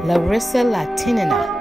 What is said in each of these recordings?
Larissa Latinina.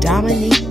Dominique